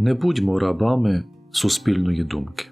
Не будьмо рабами суспільної думки.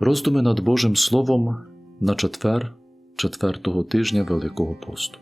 Роздуми над Божим Словом на четвер четвертого тижня Великого посту.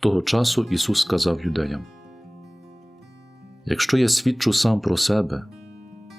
Того часу Ісус сказав юдеям: Якщо я свідчу сам про себе,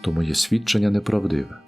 то моє свідчення неправдиве.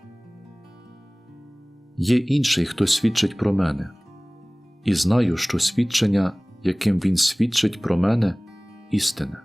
Є інший, хто свідчить про мене, і знаю, що свідчення, яким він свідчить про мене, істине.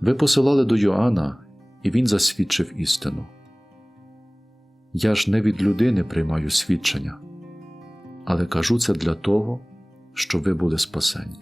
Ви посилали до Йоанна, і він засвідчив істину. Я ж не від людини приймаю свідчення, але кажу це для того, щоб ви були спасені.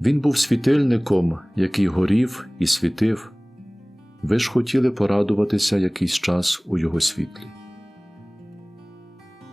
Він був світильником, який горів і світив. Ви ж хотіли порадуватися якийсь час у його світлі.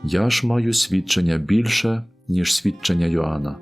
Я ж маю свідчення більше, ніж свідчення Йоанна,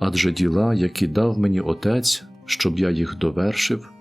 адже діла, які дав мені Отець, щоб я їх довершив,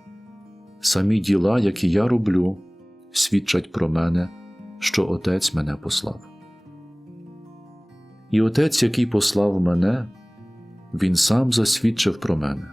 самі діла, які я роблю, свідчать про мене, що Отець мене послав. І Отець, який послав мене, Він сам засвідчив про мене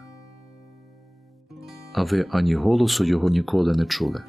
а ви ані голосу його ніколи не чули,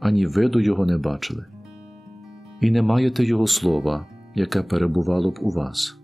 ані виду його не бачили, і не маєте Його слова, яке перебувало б у вас,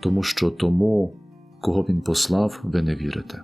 тому що тому, кого Він послав, ви не вірите.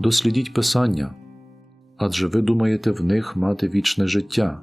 Дослідіть Писання, адже ви думаєте в них мати вічне життя,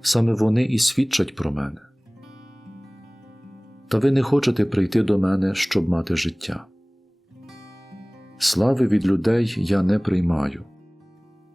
саме вони і свідчать про мене. Та ви не хочете прийти до мене, щоб мати життя. Слави від людей я не приймаю,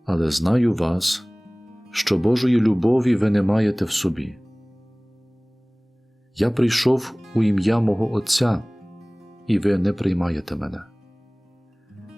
але знаю вас, що Божої любові ви не маєте в собі. Я прийшов у ім'я мого Отця, і ви не приймаєте мене.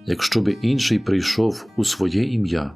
Якщо би інший прийшов у своє ім'я,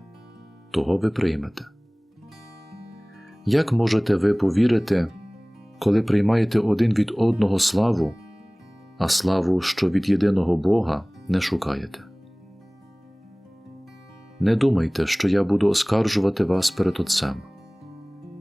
того ви приймете. Як можете ви повірити, коли приймаєте один від одного славу, а славу, що від єдиного Бога? Не шукаєте. Не думайте, що я буду оскаржувати вас перед Отцем.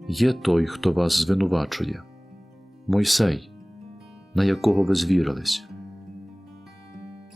Є той, хто вас звинувачує Мойсей, на якого ви звірились.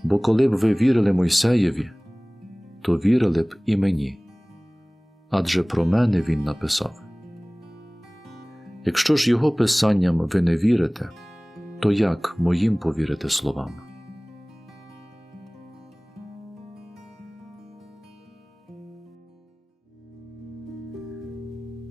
Бо коли б ви вірили Мойсеєві, то вірили б і мені, адже про мене він написав. Якщо ж його писанням ви не вірите, то як моїм повірите словам?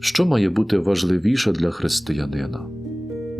Що має бути важливіше для християнина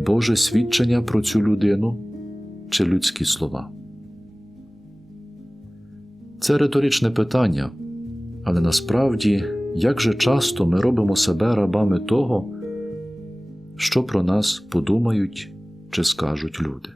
Боже свідчення про цю людину чи людські слова? Це риторичне питання, але насправді як же часто ми робимо себе рабами того, що про нас подумають чи скажуть люди.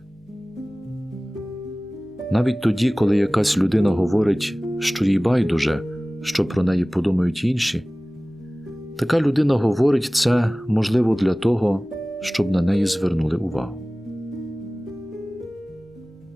Навіть тоді, коли якась людина говорить, що їй байдуже, що про неї подумають інші. Така людина говорить це, можливо, для того, щоб на неї звернули увагу.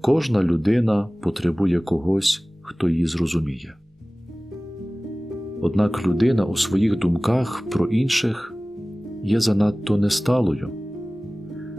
Кожна людина потребує когось, хто її зрозуміє. Однак людина у своїх думках про інших є занадто несталою,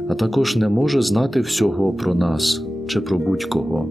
а також не може знати всього про нас чи про будь-кого,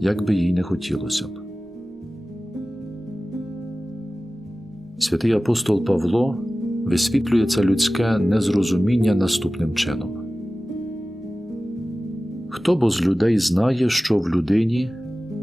як би їй не хотілося б. Святий апостол Павло висвітлює це людське незрозуміння наступним чином. Хто бо з людей знає, що в людині,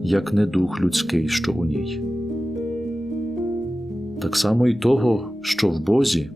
як не дух людський, що у ній? Так само і того, що в Бозі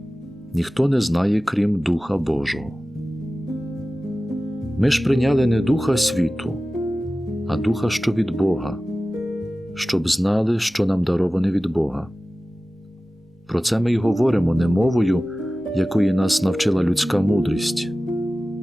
ніхто не знає, крім Духа Божого. Ми ж прийняли не духа світу, а духа, що від Бога, щоб знали, що нам дароване від Бога. Про це ми й говоримо не мовою, якої нас навчила людська мудрість,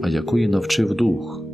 а якої навчив дух,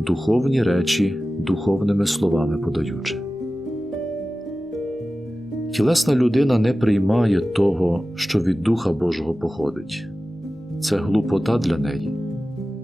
духовні речі духовними словами подаючи. Тілесна людина не приймає того, що від Духа Божого походить, це глупота для неї,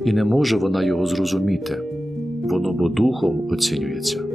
і не може вона його зрозуміти, воно бо духом оцінюється.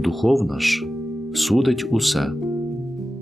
духовна ж судить усе,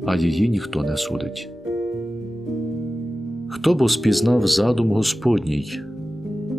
а її ніхто не судить. Хто бо спізнав задум Господній,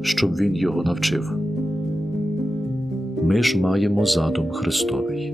щоб він його навчив? Ми ж маємо задум Христовий.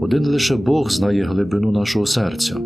Один лише Бог знає глибину нашого серця.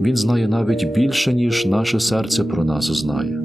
Він знає навіть більше, ніж наше серце про нас знає.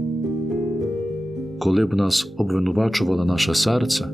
Коли б нас обвинувачувало наше серце,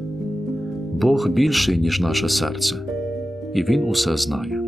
Бог більший, ніж наше серце, і Він усе знає.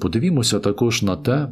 Подивімося також на те,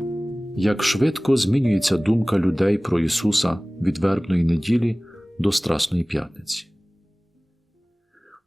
як швидко змінюється думка людей про Ісуса від вербної неділі до Страсної п'ятниці.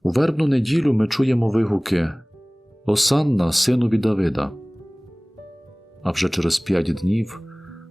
У вербну неділю ми чуємо вигуки Осанна синові Давида. А вже через п'ять днів,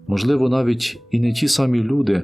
можливо, навіть і не ті самі люди,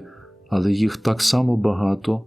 але їх так само багато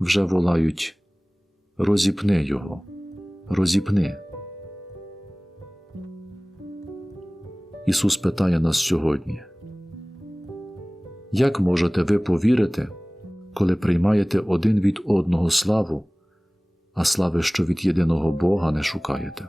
вже волають Розіпни його, розіпни. Ісус питає нас сьогодні, як можете ви повірити, коли приймаєте один від одного славу, а слави, що від єдиного Бога не шукаєте?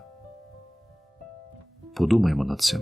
Подумаймо над цим.